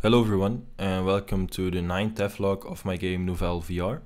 Hello everyone and welcome to the 9th devlog of my game Novelle VR.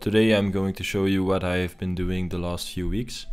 Today I'm going to show you what I have been doing the last few weeks.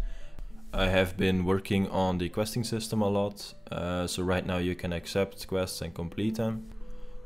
I have been working on the questing system a lot, uh, so right now you can accept quests and complete them.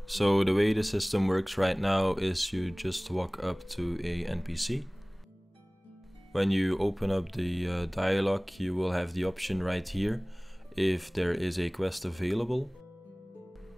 So the way the system works right now is you just walk up to a NPC. When you open up the uh, dialog you will have the option right here if there is a quest available.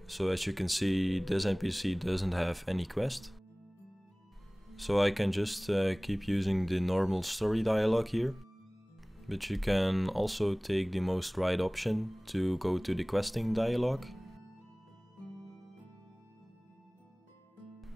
So as you can see this NPC doesn't have any quest. So I can just uh, keep using the normal story dialog here. But you can also take the most right option to go to the questing dialog.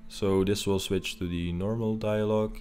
So this will switch to the normal dialog.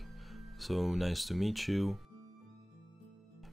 So nice to meet you.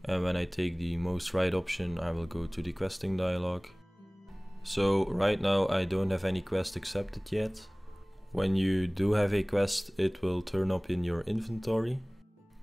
And when I take the most right option, I will go to the questing dialog. So right now I don't have any quest accepted yet. When you do have a quest, it will turn up in your inventory.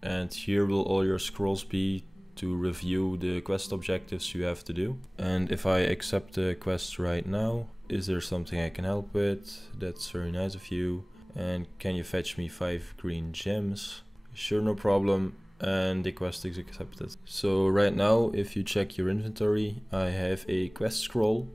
And here will all your scrolls be to review the quest objectives you have to do. And if I accept the quest right now, is there something I can help with? That's very nice of you. And can you fetch me 5 green gems? Sure, no problem. And the quest is accepted. So right now, if you check your inventory, I have a quest scroll.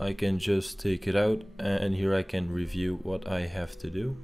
I can just take it out and here I can review what I have to do.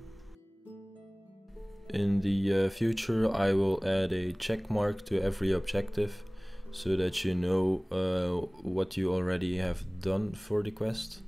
In the uh, future I will add a check mark to every objective so that you know uh, what you already have done for the quest.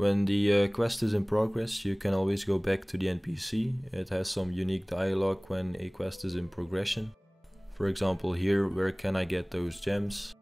When the uh, quest is in progress, you can always go back to the NPC. It has some unique dialogue when a quest is in progression. For example here, where can I get those gems?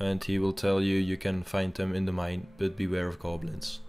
And he will tell you you can find them in the mine, but beware of goblins.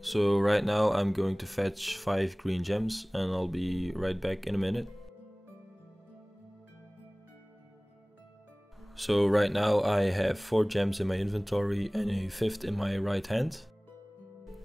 So right now I'm going to fetch 5 green gems and I'll be right back in a minute. So right now I have 4 gems in my inventory and a fifth in my right hand.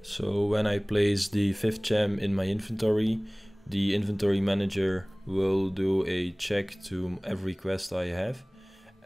So when I place the fifth gem in my inventory, the inventory manager will do a check to every quest I have.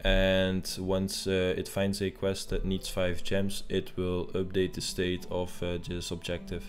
And once uh, it finds a quest that needs 5 gems, it will update the state of uh, this objective.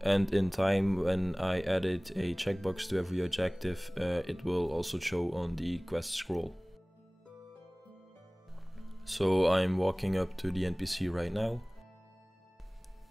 And in time, when I added a checkbox to every objective, uh, it will also show on the quest scroll. So I'm walking up to the NPC right now.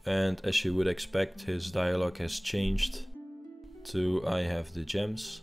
And as you would expect, his dialogue has changed to I have the gems.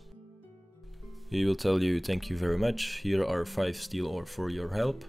He will tell you thank you very much, here are 5 steel ore for your help.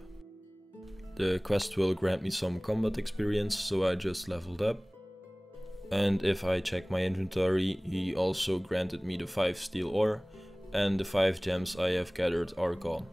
The quest will grant me some combat experience, so I just leveled up. And if I check my inventory, he also granted me the 5 steel ore, and the 5 gems I have gathered are gone.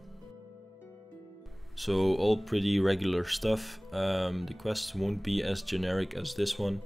So all pretty regular stuff. Um, the quests won't be as generic as this one.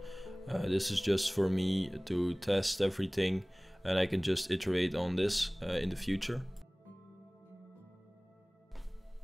Uh, this is just for me to test everything and I can just iterate on this uh, in the future.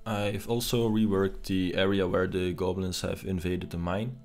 I've also reworked the area where the goblins have invaded the mine.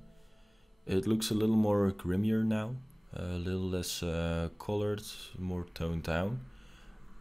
It looks a little more grimier now, a little less uh, colored, more toned down.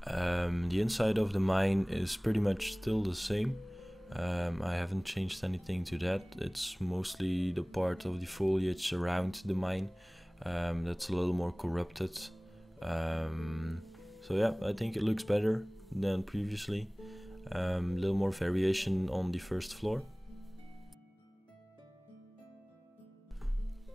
Um, the inside of the mine is pretty much still the same. Um, I haven't changed anything to that. It's mostly the part of the foliage around the mine um, that's a little more corrupted. Um, so yeah, I think it looks better than previously. A um, little more variation on the first floor.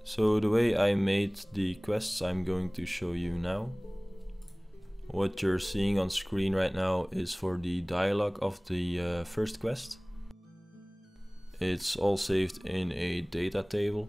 So the way I made the quests I'm going to show you now. What you're seeing on screen right now is for the dialogue of the uh, first quest. It's all saved in a data table.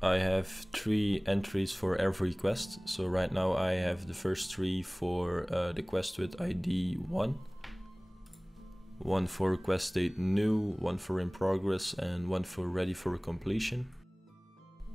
I have three entries for every quest. So right now I have the first three for uh, the quest with ID 1. One for quest state new, one for in progress and one for ready for completion.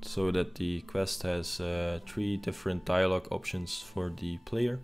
So that the quest has uh, three different dialogue options for the player,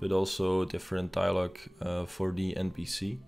but also different dialogue uh, for the NPC.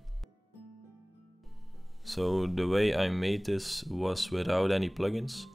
So the way I made this was without any plugins.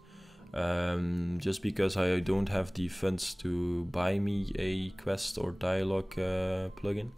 Um, just because I don't have the funds to buy me a quest or dialogue uh, plugin.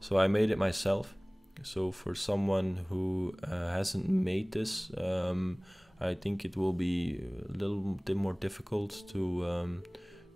So I made it myself. So for someone who uh, hasn't made this, um, I think it will be a little bit more difficult to um,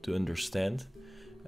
to understand.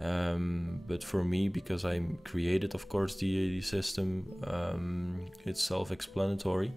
Um, but for me, because I created, of course, the, the system, um, it's self-explanatory.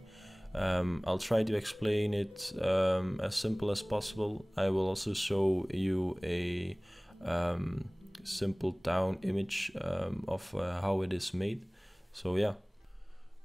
Um, I'll try to explain it um, as simple as possible. I will also show you a um, simple down image of uh, how it is made. So yeah.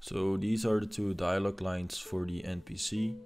So these are the two dialog lines for the NPC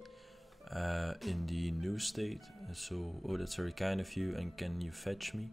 uh, in the new state. So, oh, that's very kind of you, and can you fetch me?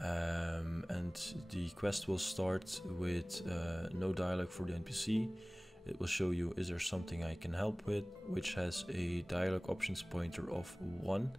Um, and the quest will start with uh, no dialogue for the NPC. It will show you is there something I can help with, which has a dialogue options pointer of 1.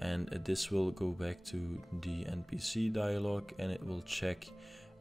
And this will go back to the NPC dialogue and it will check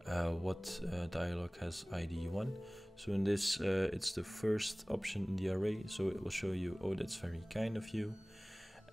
uh, what uh, dialogue has ID 1. So in this, uh, it's the first option in the array. So it will show you, oh, that's very kind of you.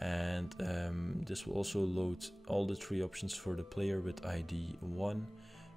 And um, this will also load all the three options for the player with ID 1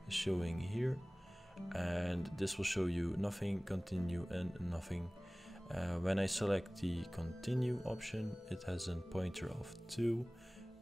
showing here. And this will show you nothing, continue and nothing. Uh, when I select the continue option, it has a pointer of 2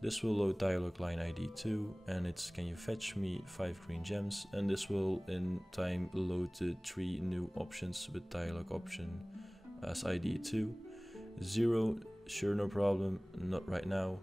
this will load dialog line ID 2 and it's can you fetch me 5 green gems and this will in time load the 3 new options with dialog option as ID 2. 0, sure no problem, not right now.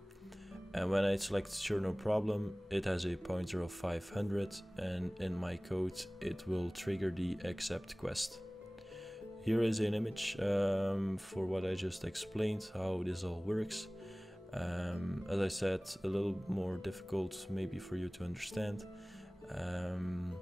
And when I select sure no problem, it has a pointer of 500 and in my code it will trigger the accept quest. Here is an image um, for what I just explained, how this all works. Um, as I said, a little more difficult maybe for you to understand. Um,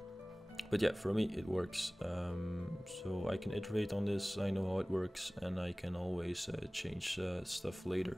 but yeah, for me it works. Um, so I can iterate on this, I know how it works, and I can always uh, change uh, stuff later.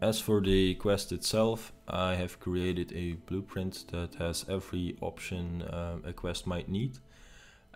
As for the quest itself, I have created a blueprint that has every option uh, a quest might need.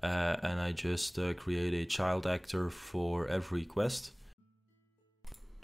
Uh, and I just uh, create a child actor for every quest.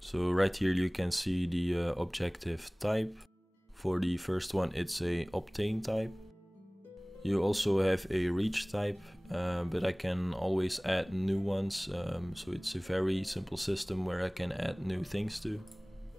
So right here you can see the uh, objective type. For the first one it's a obtain type. You also have a reach type, uh, but I can always add new ones. Um, so it's a very simple system where I can add new things to.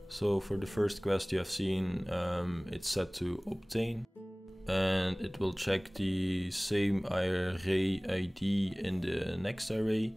So for the first quest you have seen, um, it's set to obtain. And it will check the same array ID in the next array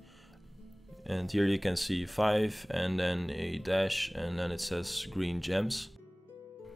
and here you can see 5 and then a dash and then it says green gems.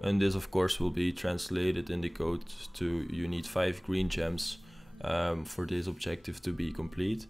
And this of course will be translated in the code to you need 5 green gems um, for this objective to be complete.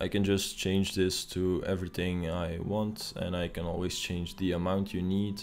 I can just change this to everything I want and I can always change the amount you need.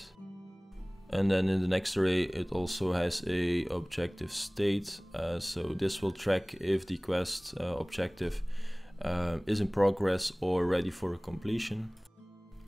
And then in the next array it also has a objective state uh, so this will track if the quest uh, objective uh, is in progress or ready for completion.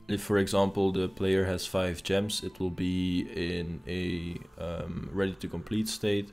If for example the player has 5 gems it will be in a um, ready to complete state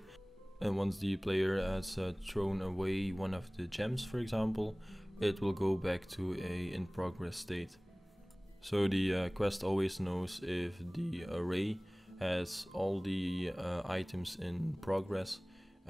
and once the player has uh, thrown away one of the gems for example it will go back to a in progress state. So the uh, quest always knows if the array has all the uh, items in progress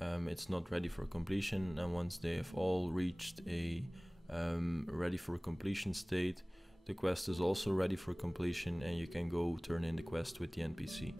um, it's not ready for completion and once they have all reached a um, ready for completion state the quest is also ready for completion and you can go turn in the quest with the NPC.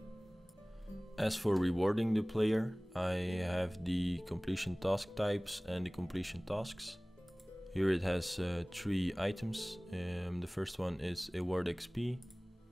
As for rewarding the player, I have the completion task types and the completion tasks. Here it has uh, three items. Um, the first one is award XP,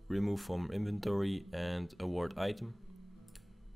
remove from inventory and award item.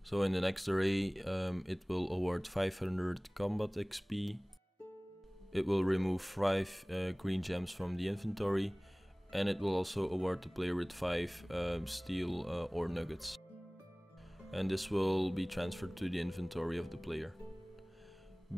So in the next array um, it will award 500 combat XP. It will remove 5 uh, green gems from the inventory and it will also award the player with 5 um, steel uh, ore nuggets. And this will be transferred to the inventory of the player.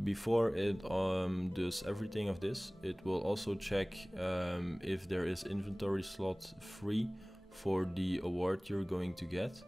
Before it um, does everything of this, it will also check um, if there is inventory slot free for the award you're going to get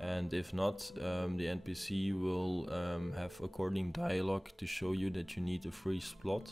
and if not um, the NPC will um, have according dialogue to show you that you need a free slot.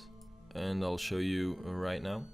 And I'll show you right now.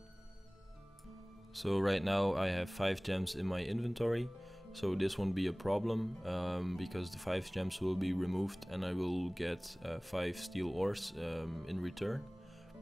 So right now I have 5 gems in my inventory. So this won't be a problem um, because the 5 gems will be removed and I will get uh, 5 steel ores um, in return.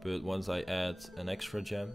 But once I add an extra gem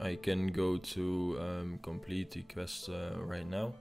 I can go to um, complete the quest uh, right now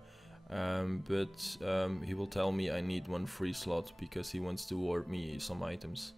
um, but um, he will tell me I need one free slot because he wants to award me some items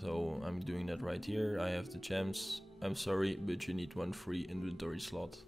so I'm doing that right here I have the gems I'm sorry but you need one free inventory slot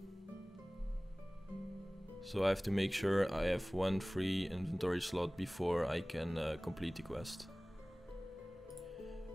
so I have to make sure I have one free inventory slot before I can uh, complete the quest.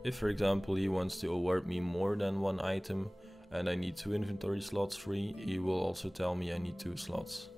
If for example he wants to award me more than one item and I need two inventory slots free, he will also tell me I need two slots.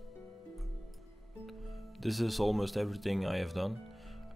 This is almost everything I have done.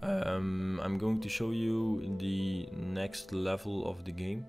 Um, I'm going to show you the next level of the game.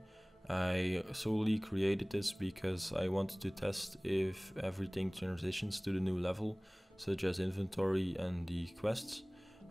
I solely created this because I wanted to test if everything transitions to the new level, such as inventory and the quests.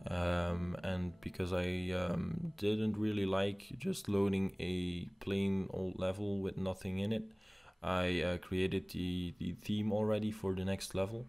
Um, and because I um, didn't really like just loading a plain old level with nothing in it, I uh, created the, the theme already for the next level.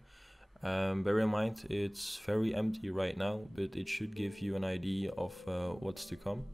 Um, bear in mind it's very empty right now, but it should give you an idea of uh, what's to come.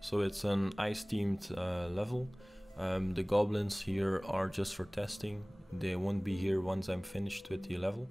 So it's an ice themed uh, level. Um, the goblins here are just for testing. They won't be here once I'm finished with the level.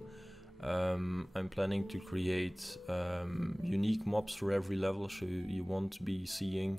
Um, I'm planning to create um, unique mobs for every level so you won't be seeing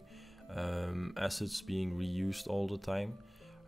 um, assets being reused all the time.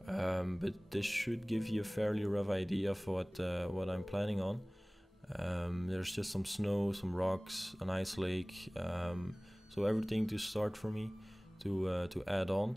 Um, but this should give you a fairly rough idea of what, uh, what I'm planning on. Um, there's just some snow, some rocks, an ice lake, so everything to start for me to uh, to add on.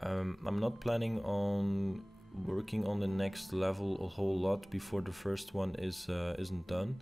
Um, I'm not planning on working on the next level a whole lot before the first one is uh, isn't done.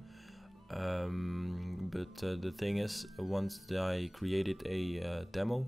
Um, but uh, the thing is, once I created a uh, demo,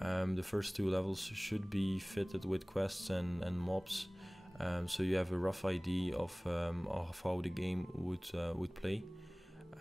um, the first two levels should be fitted with quests and, and mobs, um, so you have a rough idea of, um, of how the game would uh, would play.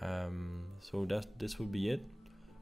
Um, so that this would be it.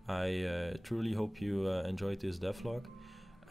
I uh, truly hope you uh, enjoyed this devlog.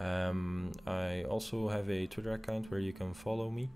Um, I also have a Twitter account where you can follow me.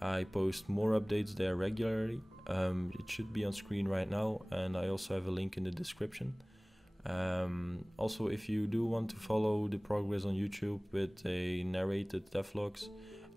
I post more updates there regularly. Um, it should be on screen right now, and I also have a link in the description. Um, also, if you do want to follow the progress on YouTube with a narrated devlogs,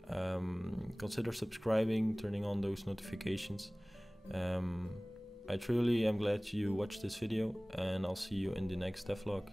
um, consider subscribing, turning on those notifications. Um, I truly am glad you watched this video and I'll see you in the next devlog.